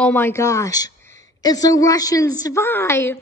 Oh my gosh. It's a Russian spy.